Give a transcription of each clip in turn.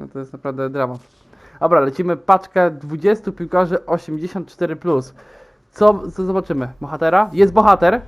No to jest naprawdę dramat. Dobra, lecimy paczkę 20 piłkarzy 84+. Co, co zobaczymy? Bohatera? Jest bohater.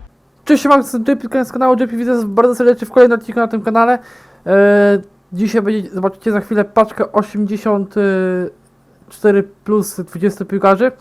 Cześć, mam JP z kanału JP, widzę bardzo serdecznie w kolejnym odcinku na tym kanale. Eee, dzisiaj będzie, zobaczycie za chwilę paczkę 84 plus 20 piłkarzy.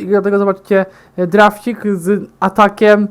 I dlatego zobaczycie e, drafcik z atakiem,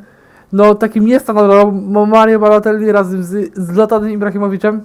no takim niestandardowym, Mario Balotelli razem z, z Zlatanem Ibrahimowiczem.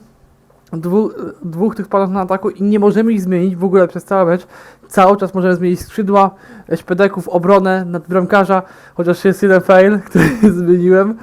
Dwu, dwóch tych panów na ataku i nie możemy ich zmienić w ogóle przez cały mecz. Cały czas możemy zmienić skrzydła, szpedeków, obronę, nad bramkarza, chociaż jest jeden fail, który zmieniłem.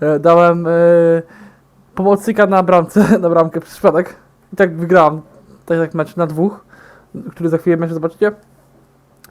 E, Dałem e, pomocnika na bramce, na bramkę przez przypadek. I tak wygrałem tak jak mecz na dwóch, który za chwilę mecz zobaczycie.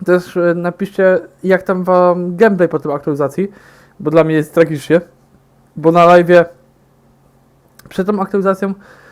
Też e, napiszcie jak tam wam gameplay po tej aktualizacji, bo dla mnie jest tragicznie. Bo na live przed tą aktualizacją Yy,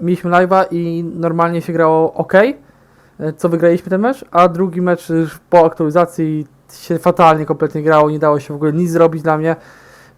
mieliśmy live'a i normalnie się grało ok, yy, co wygraliśmy ten mecz, a drugi mecz po aktualizacji się fatalnie kompletnie grało, nie dało się w ogóle nic zrobić dla mnie,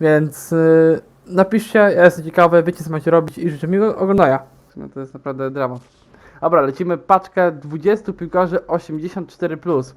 więc yy, napiszcie, ja jestem ciekawy, wiecie co macie robić i życzę miłego oglądania. No to jest naprawdę dramat. Dobra, lecimy paczkę 20 piłkarzy 84+.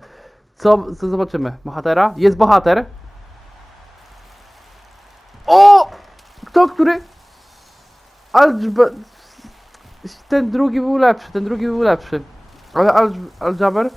Co, co zobaczymy? Bohatera? Jest bohater. O! Kto, który? Algb... Ten drugi był lepszy, ten drugi był lepszy. Ale Al Aljaber...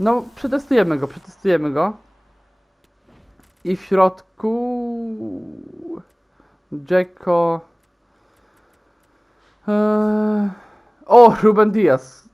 No, przetestujemy go, przetestujemy go. I w środku... Jacko... Eee... O, Ruben Diaz.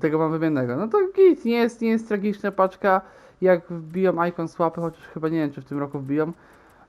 Tego mam wymiennego. No to git, nie jest, nie jest tragiczna paczka. Jak wbiją Icon Swapy, chociaż chyba nie wiem, czy w tym roku wbiją,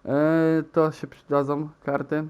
eee, to się przydadzą karty.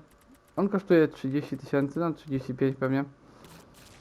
On kosztuje 30 tysięcy, no 35 pewnie.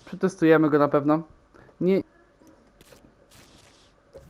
Przetestujemy go na pewno. Nie.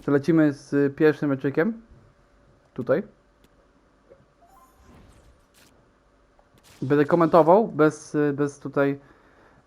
To lecimy z pierwszym meczykiem. Tutaj. Będę komentował bez, bez tutaj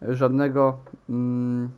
żadnego. Mm,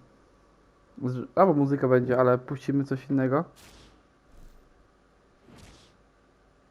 albo muzyka będzie, ale puścimy coś innego.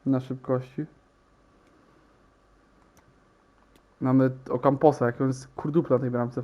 Na szybkości. Mamy Okamposa, jak on jest kurdupla na tej bramce.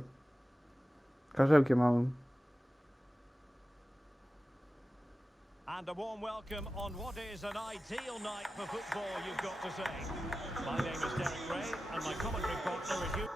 Karzełkiem małym. And a warm welcome on what is an ideal night for football, you've got to say. My name is Derek Ray, and my commentary partner is you.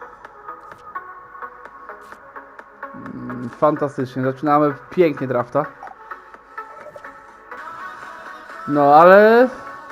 Mm, Fantastycznie, zaczynamy pięknie drafta. No ale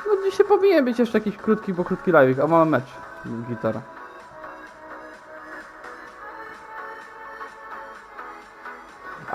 no dzisiaj powinien być jeszcze jakiś krótki, bo krótki live, a mamy mecz. Gitara.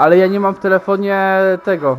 Ale ja nie mam w telefonie tego.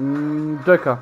mm, Jacka.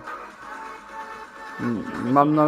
Mm, Mam no,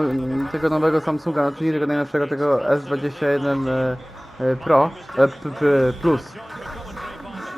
tego nowego Samsunga, znaczy nie tego najnowszego, tego S21 e, e, Pro, e, Plus.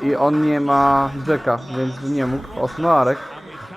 I on nie ma Jacka, więc nie mógł. Osnoarek.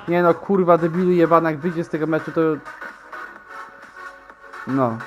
Nie no, kurwa, debilu jebana, jak wyjdzie z tego meczu, to... No.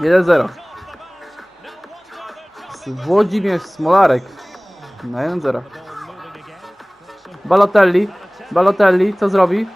1-0. goal off the bat. No wonder they're Włodzimierz Smolarek. Na 1-0. the ball moving again. Balotelli. Balotelli, co zrobi?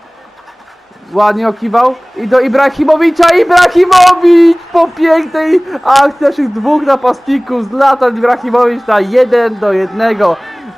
Ładnie okiwał. I do Ibrahimowicza. Ibrahimowicz! Po pięknej akcji naszych dwóch napastników. Zlatan Ibrahimowicz na 1 do 1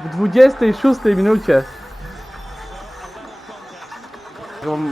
w 26 minucie.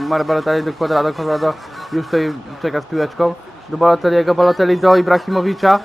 Mar Balotelli do Quadrado, Quadrado już tutaj czeka z piłeczką. Do Balotelliego, Balotelli do Ibrahimowicza.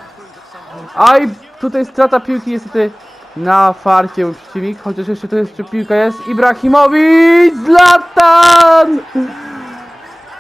Aj, tutaj strata piłki niestety na farcie był przeciwnik, chociaż jeszcze to jeszcze piłka jest. Ibrahimowicz! Zlatan!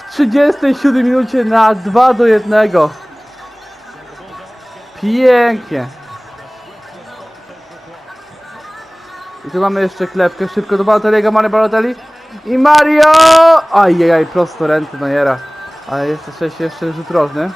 W 37 minucie na 2 do 1. Pięknie. I tu mamy jeszcze klepkę, szybko do Balotelliego, Mario Balotelli. I Mario! Ajajaj, prosto ręce Nojera. Ale jest jeszcze rzut rożny.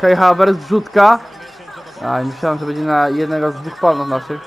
Kai Havertz, wrzutka. A, myślałem, że będzie na jednego z dwóch panów naszych.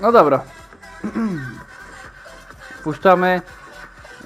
No dobra. Wpuszczamy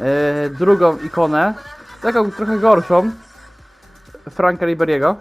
e, drugą ikonę. Taką trochę gorszą. Franka Riberiego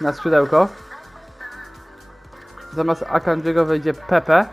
na skrzydełko. Zamiast Akanjiego wejdzie Pepe.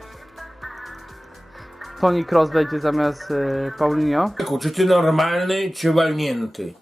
Tony Cross wejdzie zamiast y, Paulinho. Czy ty normalny, czy walnięty?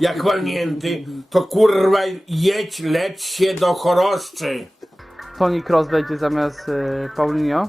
Jak walnięty, to kurwa jedź, leć się do choroszczy. Tony Cross wejdzie zamiast y, Paulinho.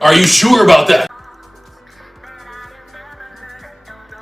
Are you sure about that?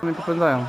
Mnie popędzają.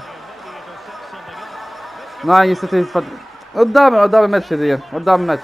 No a niestety jest... Oddamy, oddamy mecz jedynie. Oddamy mecz.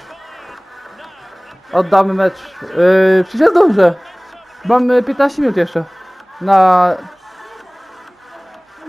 Oddamy mecz. Yy, przecież jest dobrze. Mamy 15 minut jeszcze. Na...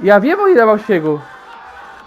Ja wiem o ile mam śniegu.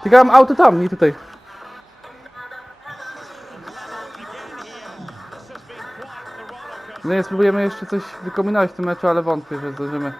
Tylko mam auto tam, nie tutaj. No nie, spróbujemy jeszcze coś wykombinować w tym meczu, ale wątpię, że zdążymy.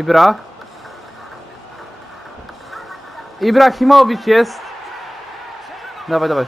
Ibra. Ibrahimowicz jest. Dawaj, dawaj.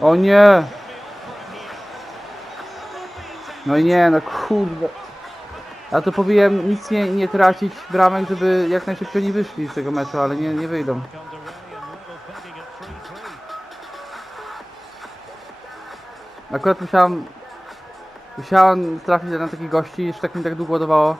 O nie. No i nie, no kurde. Ja to powinien nic nie, nie tracić bramek, żeby jak najszybciej nie wyszli z tego meczu, ale nie, nie wyjdą. Underway and level pegging at 3-3. Akurat musiałem... Musiałem trafić na takich gości, jeszcze tak mi tak długo ładowało.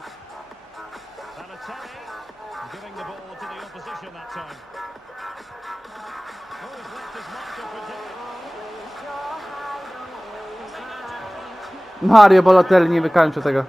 Mario Balotelli nie wykańczy tego.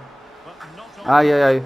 Ajajaj.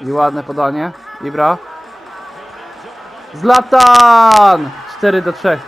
I ładne podanie. Ibra. Zlatan! 4 do 3.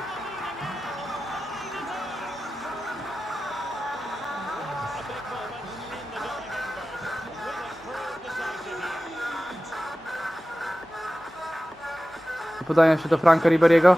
Podanie się do Franka Riberiego.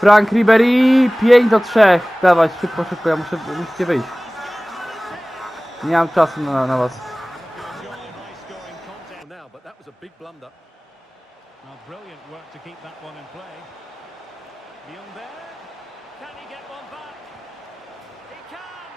Frank Ribery 5 do 3. Dawaj, szybko, szybko, ja muszę, musicie wyjść. Nie mam czasu na, na was. that that he get one back? He can!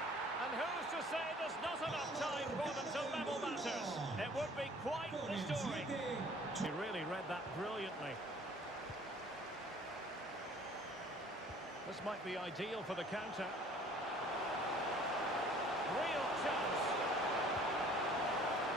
And who's to say there's not enough time for them to level matters? It would be quite restoring. He really read that brilliantly. This might be ideal for the counter. Real chance.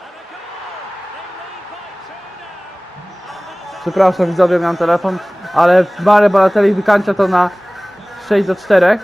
And a goal! They lead by two now. Przepraszam widzowie, miałem telefon, ale Mare Balotelli wykańcza to na 6 do 4.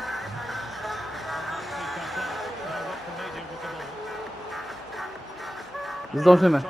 Zdążymy.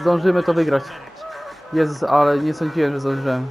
Zdążymy to wygrać. Jezus, ale nie sądziłem, że zdążyłem.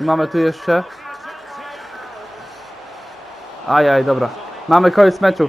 Mamy tu jeszcze. Ajaj, dobra. Mamy koniec meczu.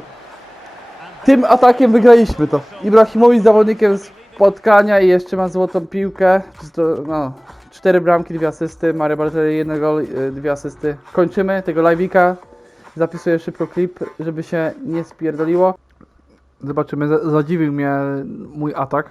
Tym atakiem wygraliśmy to. Ibrahimowicz zawodnikiem spotkania i jeszcze ma złotą piłkę. No, cztery bramki, dwie asysty. Mario Balotelli, jeden gol, y, dwie asysty. Kończymy tego live'ika. Zapisuję szybko klip, żeby się nie spierdoliło. Zobaczymy, za- zadziwił mnie mój atak.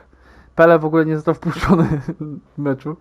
Pele w ogóle nie został wpuszczony w meczu.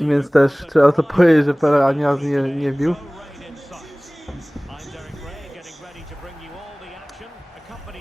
Więc też trzeba to powiedzieć, że Pele ani razu nie, nie bił.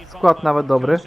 Skład nawet dobry.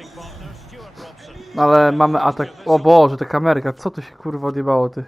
Ale mamy atak. O Boże, ta kamerka, co tu się kurwa odjebało ty?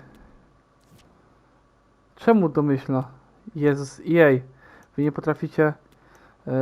Czemu domyślna? Jezus, jej. Wy nie potraficie yy,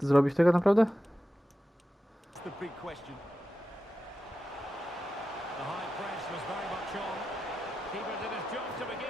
zrobić tego naprawdę?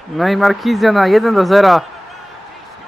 No i Markizja na 1 do 0.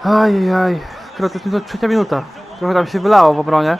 Ajajaj. Która to jest trzecia minuta. Trochę tam się wylało w obronie.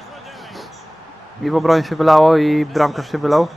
I w obronie się wylało i bramkarz się wylał.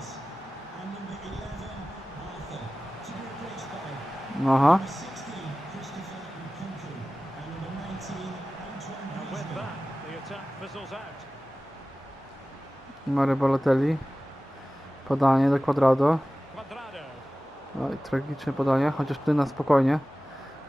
Aha. Mary Balotelli. Podanie do. Quadrado. Oj, tragiczne podanie, chociaż ty na spokojnie.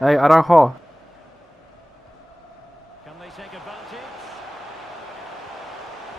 Ej, Aranjo!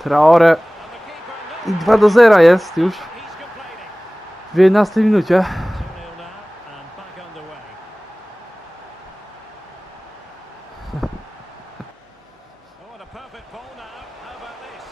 Traore. I 2 do 0 jest już w 11 minucie. 2-0 now and back underway. And a perfect ball now. How about this?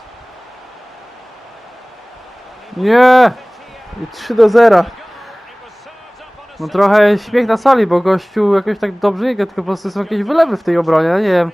Nie! I 3 do 0. Goal. It was served up on a No trochę śmiech na sali, bo gościu jakoś tak dobrze nie gra, tylko po prostu są jakieś wylewy w tej obronie, ja nie wiem.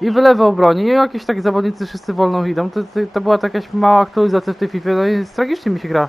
I wylewy obroni, i jakieś takie zawodnicy wszyscy wolną idą. To, to, to była jakaś mała aktualizacja w tej FIFA, no i tragicznie mi się gra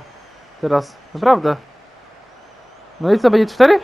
teraz, naprawdę. No i co, będzie 4?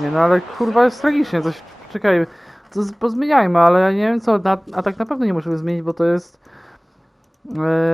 Nie no, ale kurwa jest tragicznie, coś, czekaj, to pozmieniajmy, ale ja nie wiem co, na, a tak na pewno nie możemy zmienić, bo to jest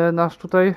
e, nasz tutaj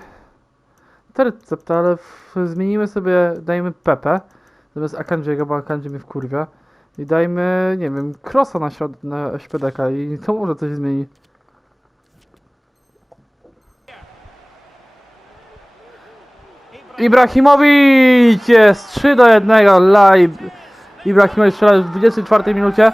recept, ale w, zmienimy sobie, dajmy Pepe zamiast Akanjiego, bo Akanji mnie wkurwia i dajmy, nie wiem, Crossa na, środ- na śpedeka i to może coś zmieni. Ibrahimowicz jest 3 do 1 live. Ibrahimowicz strzela w 24 minucie.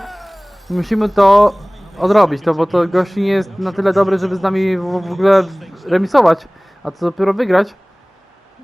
Musimy to odrobić, to, bo to gości nie jest na tyle dobry, żeby z nami w, w ogóle remisować, a to dopiero wygrać.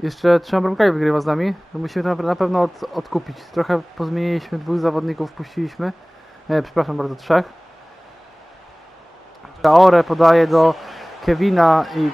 Jeszcze trzema bramkami wygrywa z nami. To musimy na, na pewno od, odkupić. Trochę pozmieniliśmy dwóch zawodników, wpuściliśmy. E, przepraszam bardzo, trzech. Traore podaje do Kevina i.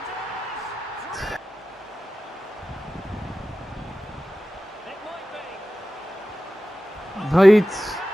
No i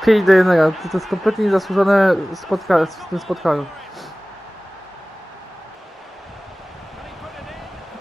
5 do 1. To, to jest kompletnie niezasłużone spotka w tym spotkaniu.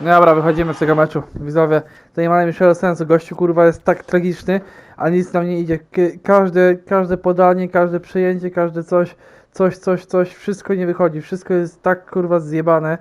No Dobra, wychodzimy z tego meczu. Widzowie, to nie ma najmniejszego sensu. Gościu kurwa jest tak tragiczny, a nic nam nie idzie. Każde, każde podanie, każde przejęcie, każde coś, coś, coś, coś, wszystko nie wychodzi. Wszystko jest tak kurwa zjebane.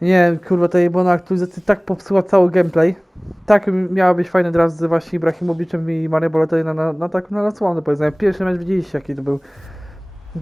Nie kurwa, ta jebana aktualizacja tak popsuła cały gameplay. Tak miała być fajny draft z właśnie Ibrahimowiczem i Mario Balotelli na, na, na taką na nasłonę powiedzmy. Pierwszy mecz widzieliście jaki to był.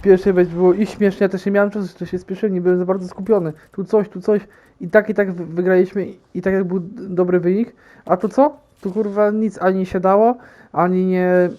Pierwszy mecz było i śmiesznie, ja też nie miałem czasu, że się spieszyłem, nie byłem za bardzo skupiony. Tu coś, tu coś i tak i tak wy- wygraliśmy i- tak jak był dobry wynik. A tu co? Tu kurwa nic ani się dało, ani nie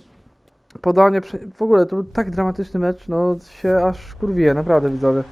podanie, w ogóle to był tak dramatyczny mecz, no się aż kurwię, naprawdę widzowie.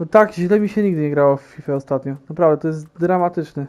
No tak źle mi się nigdy nie grało w FIFA ostatnio. Naprawdę, to jest dramatyczny.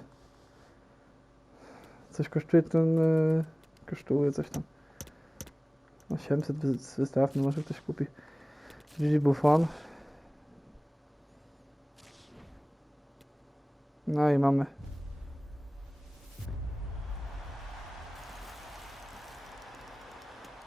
Coś kosztuje ten... Yy, kosztuje coś tam. 800 wy- z wystawny, może ktoś kupi. Gigi Buffon. No i mamy.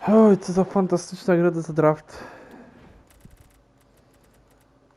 Oj, co za fantastyczna gra za draft.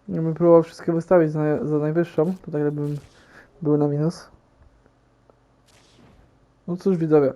Ja bym próbował wszystkie wystawić za, za najwyższą, to tak bym był na minus. No cóż widzowie,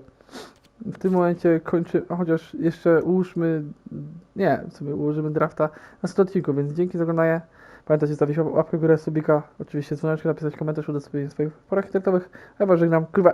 w tym momencie kończy, chociaż jeszcze ułóżmy, nie, sobie ułożymy drafta na 100 odcinku, więc dzięki za oglądanie. Pamiętajcie zostawić łap- łapkę w górę, subika, oczywiście dzwoneczkę, napisać komentarz, udostępnienie swoich porach internetowych, a ja was żegnam, kurwa!